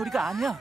놀이가 아니야.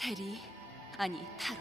테리, 아니 타로.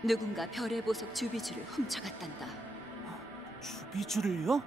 누군가 별의 보석 주비주를 훔쳐갔단다. 주비주를요?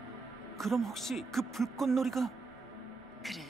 그럼 혹시 그 불꽃놀이가 그래.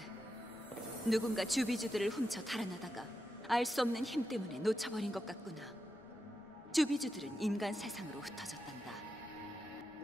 누군가 주비주들을 훔쳐 달아나다가 알 수 없는 힘 때문에 놓쳐버린 것 같구나. 주비주들은 인간 세상으로 흩어졌단다.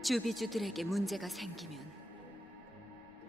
주비주들에게 문제가 생기면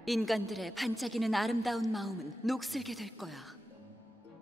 인간들의 반짝이는 아름다운 마음은 녹슬게 될 거야.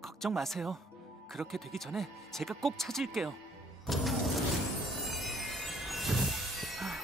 걱정 마세요. 그렇게 되기 전에 제가 꼭 찾을게요. 아,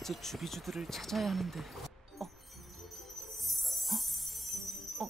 이제 주비주들을 찾아야 하는데. 어? 어? 어? 어?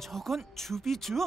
저건 주비주?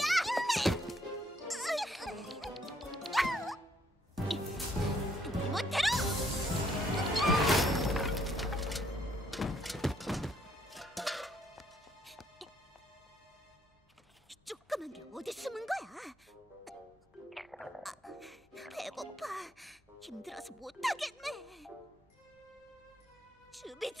주비주,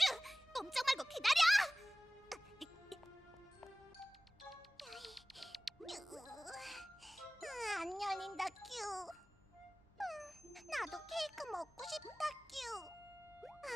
꼼짝 말고 기다려. 아, 안 열린다, 큐. 음, 나도 케이크 먹고 싶다, 큐. 아?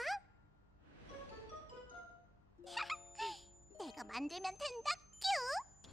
내가 만들면 된다, 큐.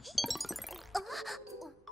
야,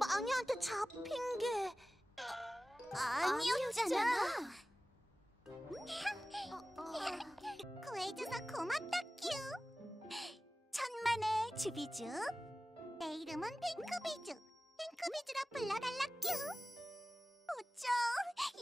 마녀한테 잡힌 게 아니었잖아. 구해줘서 고맙다, 큐. 천만의 주비주. 내 이름은 핑크비주. 핑크비주라 불러달라, 큐. 어쩜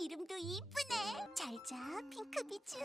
이름도 이쁘네. 잘자, 핑크비주.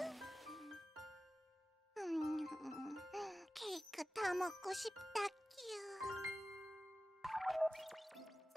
음, 케이크 다 먹고 싶다, 큐.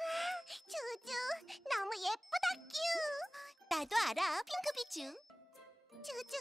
아, 주주, 너무 예쁘다, 큐. 나도 알아, 핑크비주. 주주,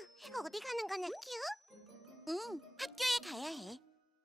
어디 가는 거냐, 큐? 응, 학교에 가야 해.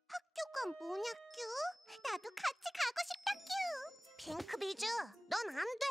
학교가 뭐냐, 큐? 나도 같이 가고 싶다, 큐. 핑크비주, 넌 안 돼.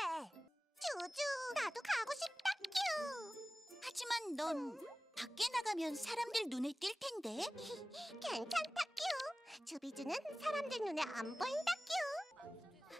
주주, 나도 가고 싶다, 큐. 하지만 넌 밖에 나가면 사람들 눈에 띌 텐데. 괜찮다, 큐. 주비주는 사람들 눈에 안 보인다, 큐.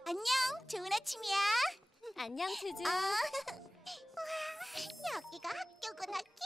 안녕, 좋은 아침이야. 안녕 주주. 아, 와, 여기가 학교구나, 큐.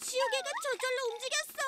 지우개가 저절로 움직였어.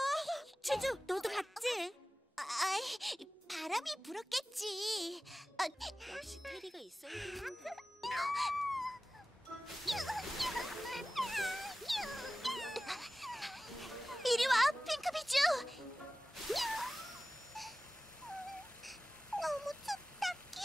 주주, 너도 봤지? 아이, 바람이 불었겠지. 아, 역시 테리가 있어. 이리 와, 핑크비주. 너무 춥다, 큐.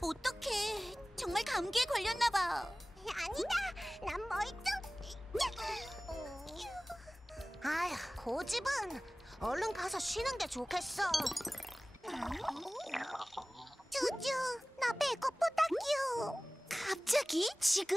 어떡해. 정말 감기에 걸렸나 봐. 아니다. 난 멀쩡. 아휴, 고집은 얼른 가서 쉬는 게 좋겠어. 주 갑자기? 지금?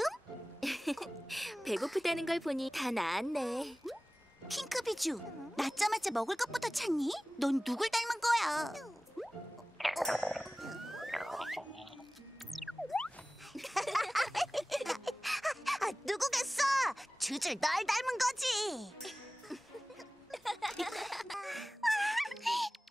배고프다는 걸 보니 다 나았네. 핑크비주, 낳자마자 먹을 것부터 찾니? 넌 누굴 닮은 거야? 아, 누구겠어? 주줄 널 닮은 거지.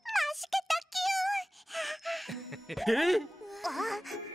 맛있겠다, 에? 큐. 와, 빠- 빠- 빠-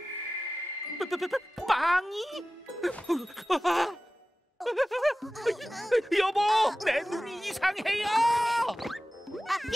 빵이? 여보, 내 눈이 이상해요. 아, 뿅!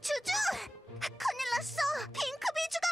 주주! 큰일 났어! 핑크 비주가!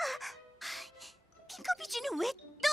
핑크 비주는 왜 또?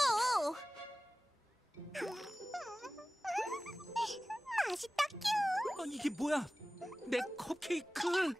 맛있다, 큐! 아니 이게 뭐야? 내 컵케이크.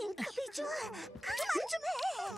핑크비주, 그만 좀 해!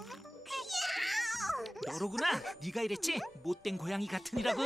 야! 너로구나. 네가 이랬지? 못된 고양이 같으니라고.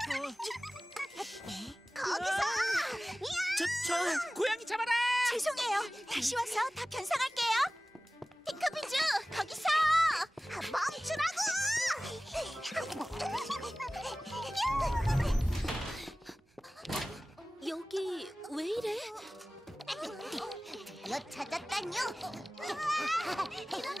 Daniel.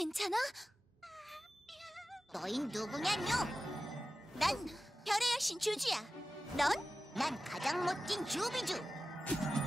괜찮아? 너흰 누구냐뇨? 난 별의 여신 주주야. 넌? 난 가장 멋진 주비주.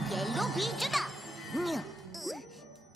옐로 비주다.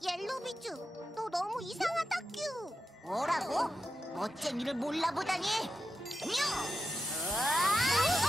옐로 비주, 너 너무 이상하다, 큐. 뭐라고? 멋쟁이를 몰라보다니. 뇨! 그럼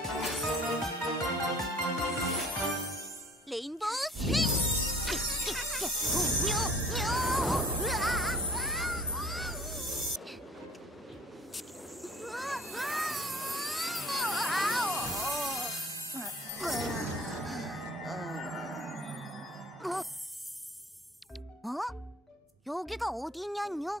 여기가 어디냐뇨?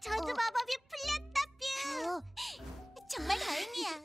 저주 마법이 풀렸다, 뿅! 정말 다행이야.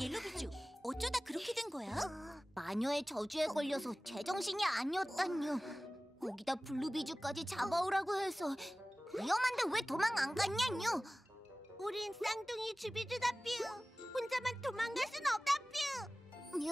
옐로비주, 어쩌다 그렇게 된 거야? 마녀의 저주에 걸려서 제정신이 아니었단요. 거기다 블루비주까지 잡아오라고 해서 위험한데 왜 도망 안 갔냐뇨? 우린 쌍둥이 주비주다, 뿅! 혼자만 도망갈 순 없다, 뿅! 블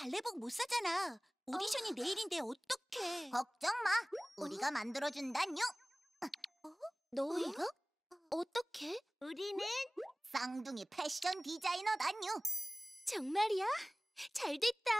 발레복 못 사잖아. 오디션이 내일인데 어떡해? 걱정 마. 우리가 만들어준다뇨. 너희가? 어떻게? 우리는 쌍둥이 패션 디자이너다뇨. 정말이야? 잘 됐다.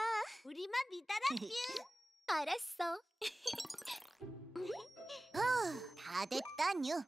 우리만 믿어라, 알았어. 다 됐다뇨.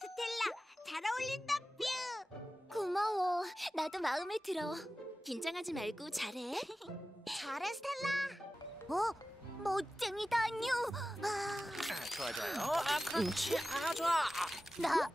스텔라, 잘 어울린다, 뿅. 고마워. 나도 마음에 들어. 긴장하지 말고 잘해. 잘해, 스텔라. 어, 멋쟁이다뇨. 아, 아, 좋아 좋아요. 아 그렇지. 아 좋아. 나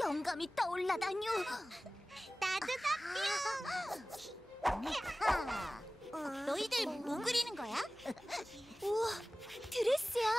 영감이 떠올라다뇨. 나도 다 너희들 뭐 그리는 거야? 우와, 드레스야.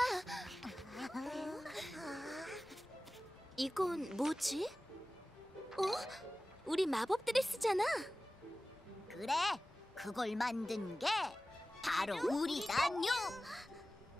이건 뭐지? 어? 우리 마법 드레스잖아. 그래, 그걸 만든 게 바로 우리다뇨.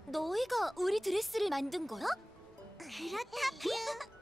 너희가 우리 드레스를 만든 거야? 그렇다뷰.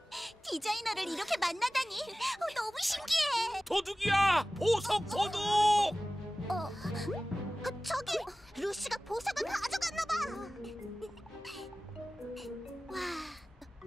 디자이너를 이렇게 만나다니 어, 너무 신기해. 도둑이야. 보석 도둑. 어, 아, 저기 루시가 보석을 가져갔나 봐. 와,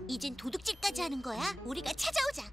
이젠 도둑질까지 하는 거야? 우리가 찾아오자.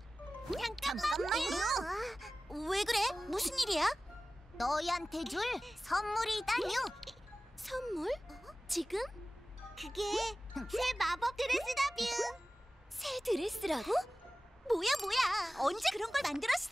잠깐만요. 왜 그래? 무슨 일이야? 너희한테 줄 선물이다뇨. 선물? 지금? 그게 새 마법 드레스다뷰. 새 드레스라고? 뭐야 뭐야? 언제 그런 걸 만들었어?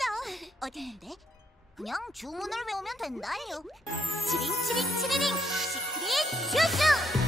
어디 있는데? 그냥 주문을 외우면 된다요. 치링 치링 치리링 시크릿 쥬쥬.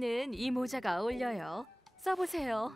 손님께는 이 모자가 어울려요. 써보세요.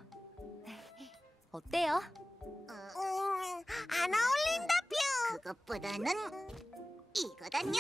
어때요? 음, 안 어울린다 뷰. 그것보다는 이거다뇨.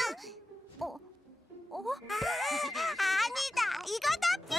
어? 어? 아니다, 이거다 뷰.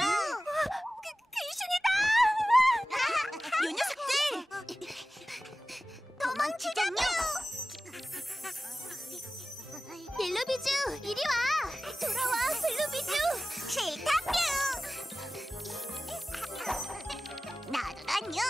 귀신이다. 요 녀석들. 도망치자뇨. 옐로비주, 이리 와. 돌아와, 블루비주. 싫다 뷰. 나도라뇨.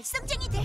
말썽쟁이들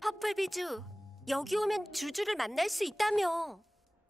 퍼플비주, 여기 오면 주주를 만날 수 있다며.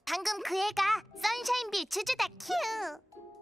방금 그 애가 선샤인빌 주주다 큐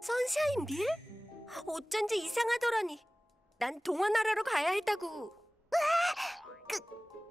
선샤인 빌? 어쩐지 이상하더라니. 난 동화나라로 가야 했다고.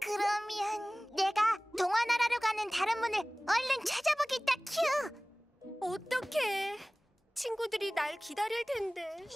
그러면 내가 동화나라로 가는 다른 문을 얼른 찾아보겠다 큐 어떡해. 친구들이 날 기다릴 텐데.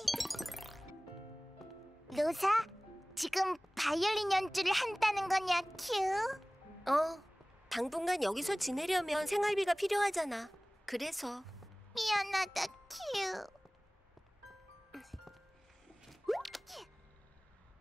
로사 지금 바이올린 연주를 한다는 거냐 큐? 어, 당분간 여기서 지내려면 생활비가 필요하잖아. 그래서. 미안하다 큐.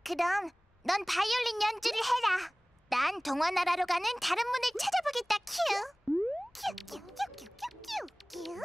그럼 넌 바이올린 연주를 해라. 난 동화나라로 가는 다른 문을 찾아보겠다 큐. 큐 큐 큐 큐 큐 큐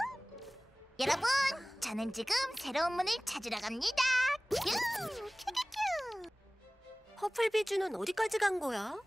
여러분 저는 지금 새로운 문을 찾으러 갑니다. 큐 퍼플비주는 어디까지 간 거야?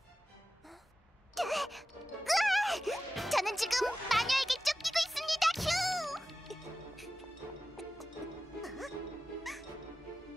저는 지금 마녀에게 쫓기고 있습니다. 큐.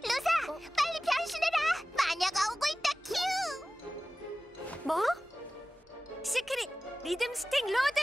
로사, 빨리 변신해라. 마녀가 오고 있다. 큐. 뭐? 시크릿 리듬 스틱 로드!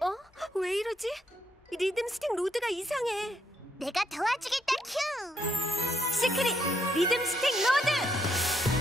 어? 왜 이러지? 리듬 스틱 로드가 이상해. 내가 도와주겠다. 큐. 시크릿 리듬 스틱 로드!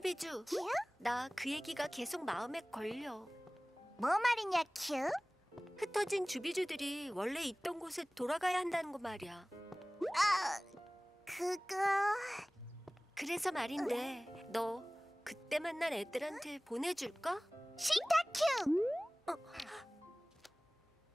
퍼플비주, 큐? 나 그 얘기가 계속 마음에 걸려. 뭐 말이냐, 큐? 흩어진 주비주들이 원래 있던 곳에 돌아가야 한다는 거 말이야. 아, 그거 그래서 말인데 너 그때 만난 애들한테 보내줄까? 싫다. 큐.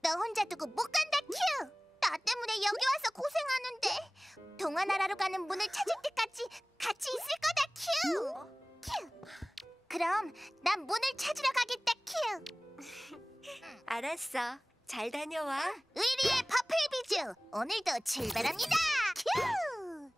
너 혼자 두고 못 간다. 큐. 나 때문에 여기 와서 고생하는데 동화나라로 가는 문을 찾을 때 그럼 난 문을 찾으러 가겠다 큐. 알았어. 잘 다녀와. 의리의 퍼플비쥬 오늘도 출발합니다 큐.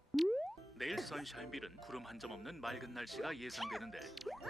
내일 선샤인빌은 구름 한 점 없는 맑은 날씨가 예상되는데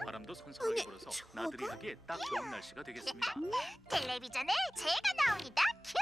바람도 선선하게 불어서 나들이 하기에 딱 좋은 날씨가 되겠습니다. 텔레비전에 제가 나옵니다 큐.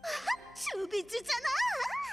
쥬비쥬잖아.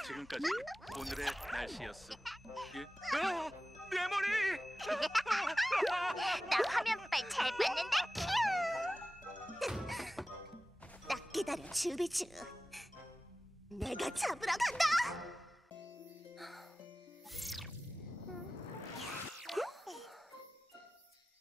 지금까지 오늘의 날씨였음. 예? 아, 내 머리! 나 화면빨 잘 봤는데 큐. 딱 기다려 주비즈. 내가 잡으러 간다.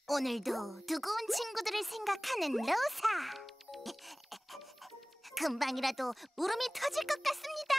오늘도 두고온 친구들을 생각하는 로사. 금방이라도 울음이 터질 것 같습니다.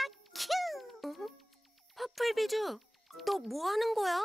큐. 퍼플비쥬, 너 뭐 하는 거야?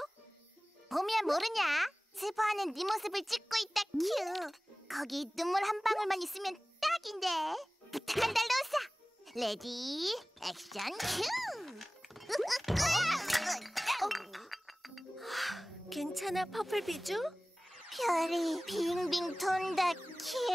보면 모르냐? 슬퍼하는 네 모습을 찍고 있다 큐. 거기 눈물 한 방울만 있으면 딱인데. 부탁한다 로사. ready 액션 큐. 어? 괜찮아 퍼플비쥬? 별이 빙빙 돈다 큐.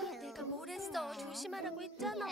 아, 내가 뭘 했어? 조심하라고 했잖아.